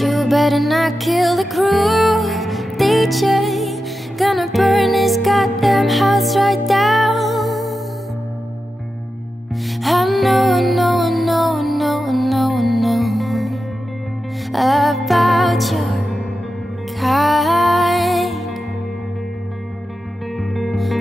you better not kill the crew DJ. Gonna burn this goddamn house right down. I know, I know, I know, I know, I know, I know about your kind.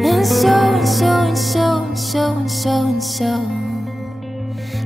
And so, and so, and so, and so, and so, and so,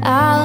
I'll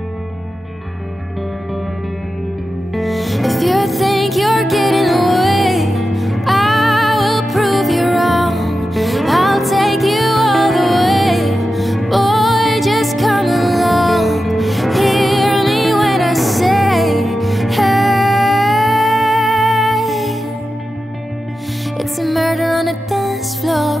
murder on the dance floor,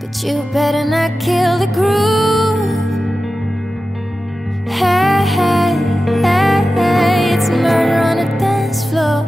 but you better not kill the groove. Hey, hey, hey, hey, it's murder on the dance floor.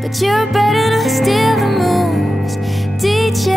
But you better not steal the moves, DJ.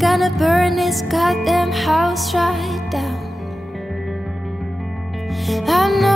Gonna burn this goddamn house right down. I know,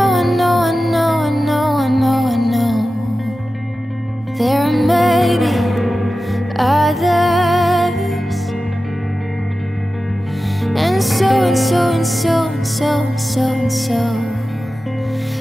and so and so and so and so.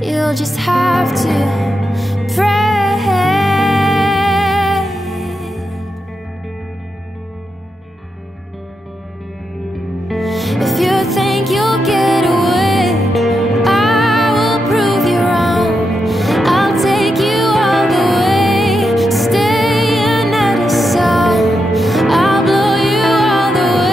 You'll just have to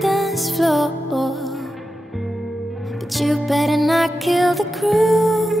dance floor. But you better not kill the groove